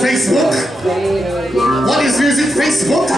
Facebook? What is music Facebook?